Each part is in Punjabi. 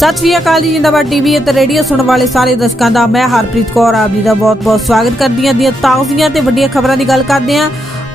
ਸਤਿ ਸ਼੍ਰੀ ਅਕਾਲ ਜੀ, ਜਿੰਦਾਬਾਦ ਟੀਵੀ ਅਤੇ ਰੇਡੀਓ ਸੁਣਨ ਵਾਲੇ ਸਾਰੇ ਦਰਸ਼ਕਾਂ ਦਾ, ਮੈਂ ਹਰਪ੍ਰੀਤ ਕੌਰ, ਆਪ ਜੀ ਦਾ ਬਹੁਤ-ਬਹੁਤ ਸਵਾਗਤ ਕਰਦੀ ਹਾਂ। ਦੀਆਂ ਤਾਜ਼ੀਆਂ ਤੇ ਵੱਡੀਆਂ ਖਬਰਾਂ ਦੀ ਗੱਲ ਕਰਦੇ ਹਾਂ।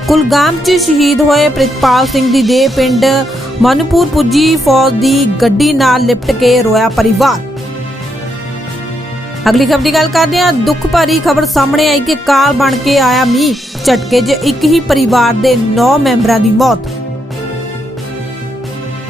ਕੁਲਗਾਮ 'ਚ ਸ਼ਹੀਦ ਹੋਏ ਪ੍ਰਿਤਪਾਲ ਸਿੰਘ ਦੀ ਦੇਹ ਪਿੰਡ ਮਨਪੂਰ ਪੁੱਜੀ ਫੌਜ ਦੀ ਗੱਡੀ ਨਾਲ ਲਿਪਟ ਕੇ ਰੋਇਆ ਪਰਿਵਾਰ। ਅਗਲੀ ਖਬਰ ਦੀ ਗੱਲ ਕਰਦੇ ਹਾਂ। ਦੁੱਖ ਭਰੀ ਖਬਰ ਸਾਹਮਣੇ ਆਈ ਕਿ ਕਾਰ ਬਣ ਕੇ ਆਇਆ ਮੀਂਹ। ਝਟਕੇ 'ਚ ਇੱਕ ਹੀ ਪਰਿਵਾਰ ਦੇ 9 ਮੈਂਬਰਾਂ ਦੀ ਮੌਤ।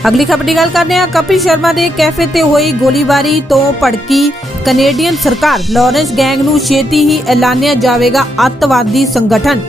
ਅਗਲੀ ਖਬਰ ਦੀ ਗੱਲ ਕਰਦੇ ਹਾਂ। ਕਪਿਲ ਸ਼ਰਮਾ ਦੇ ਕੈਫੇ ਤੇ ਹੋਈ ਗੋਲੀਬਾਰੀ ਤੋਂ ਭੜਕੀ ਕੈਨੇਡੀਅਨ ਸਰਕਾਰ। ਲਾਰੈਂਸ ਗੈਂਗ ਨੂੰ ਛੇਤੀ ਹੀ ਐਲਾਨਿਆ ਜਾਵੇਗਾ ਅੱਤਵਾਦੀ ਸੰਗਠਨ।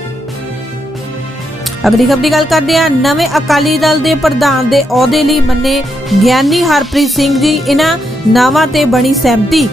ਅਗਲੀ ਖਬਰ ਦੀ ਗੱਲ ਕਰਦੇ ਹਾਂ। ਨਵੇਂ ਅਕਾਲੀ ਦਲ ਦੇ ਪ੍ਰਧਾਨ ਦੇ ਅਹੁਦੇ ਲਈ ਮੰਨੇ ਗਿਆਨੀ ਹਰਪ੍ਰੀਤ ਸਿੰਘ ਜੀ ਇਹਨਾਂ ਨਾਵਾਂ ਤੇ ਬਣੀ ਸਹਿਮਤੀ।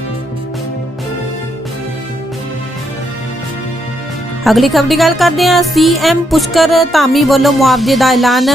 ਅਗਲੀ ਖਬਰ ਦੀ ਗੱਲ ਕਰਦੇ ਹਾਂ। ਸੀਐਮ ਪੁਸ਼ਕਰ ਧਾਮੀ ਵੱਲੋਂ ਮੁਆਵਜ਼ੇ ਦਾ ਐਲਾਨ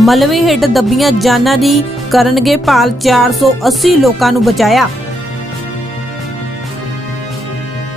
ਮਲਵੇ ਹੇਠ ਦੱਬੀਆਂ ਜਾਨਾਂ ਦੀ ਕਰਨਗੇ ਭਾਲ 480 ਲੋਕਾਂ ਨੂੰ ਬਚਾਇਆ।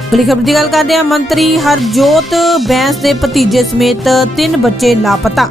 ਅਗਲੀ ਖਬਰ ਦੀ ਗੱਲ ਕਰਦੇ ਹਾਂ, ਮੰਤਰੀ ਹਰਜੋਤ ਬੈਂਸ ਦੇ ਭਤੀਜੇ ਸਮੇਤ ਤਿੰਨ ਬੱਚੇ ਲਾਪਤਾ।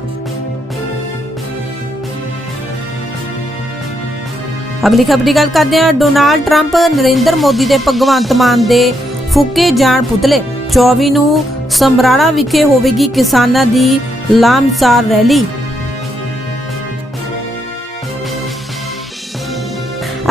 ਅਗਲੀ ਖਬਰ ਦੀ ਗੱਲ ਕਰਦੇ ਹਾਂ, ਡੋਨਾਲਡ ਟਰੰਪ ਨਰਿੰਦਰ ਮੋਦੀ ਦੇ ਭਗਵੰਤ ਮਾਨ ਦੇ ਫੂਕੇ ਜਾਣ ਪੁਤਲੇ। 24 ਨੂੰ ਸਮਰਾੜਾ ਵਿਖੇ ਹੋਵੇਗੀ ਕਿਸਾਨਾਂ ਦੀ ਲਾਮਸਾਰ ਰੈਲੀ।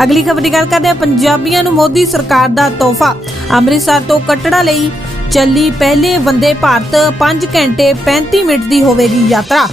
ਅਗਲੀ ਖਬਰ ਦੀ ਗੱਲ ਕਰਦੇ ਹਾਂ, ਪੰਜਾਬੀਆਂ ਨੂੰ ਮੋਦੀ ਸਰਕਾਰ ਦਾ ਤੋਹਫਾ। ਅੰਮ੍ਰਿਤਸਰ ਤੋਂ ਕਟੜਾ ਲਈ ਚੱਲੀ ਪਹਿਲੇ ਵੰਦੇ ਭਾਰਤ 5 ਘੰਟੇ 35 ਮਿੰਟ ਦੀ ਹੋਵੇਗੀ ਯਾਤਰਾ।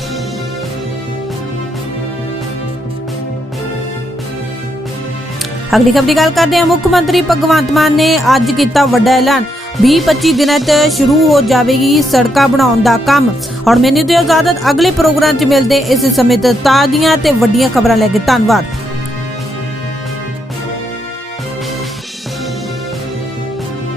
ਅਗਲੀ ਖਬਰ ਦੀ ਗੱਲ ਕਰਦੇ ਹਾਂ, ਮੁੱਖ ਮੰਤਰੀ ਭਗਵੰਤ ਮਾਨ ਨੇ ਅੱਜ ਕੀਤਾ ਵੱਡਾ ਐਲਾਨ। 20-25 ਦਿਨਾਂ 'ਚ ਸ਼ੁਰੂ ਹੋ ਜਾਵੇਗੀ ਸੜਕਾਂ ਬਣਾਉਣ ਦਾ ਕੰਮ। ਔਰ ਮੈਨੂੰ ਦਿਓ ਇਜਾਜ਼ਤ, ਅਗਲੇ ਪ੍ਰੋਗਰਾਮ 'ਚ ਮਿਲਦੇ ਇਸ ਸਮੇਂ ਤੇ ਤਾਜ਼ੀਆਂ ਤੇ ਵੱਡੀਆਂ ਖਬਰਾਂ ਲੈ ਕੇ ਧੰਨਵਾਦ।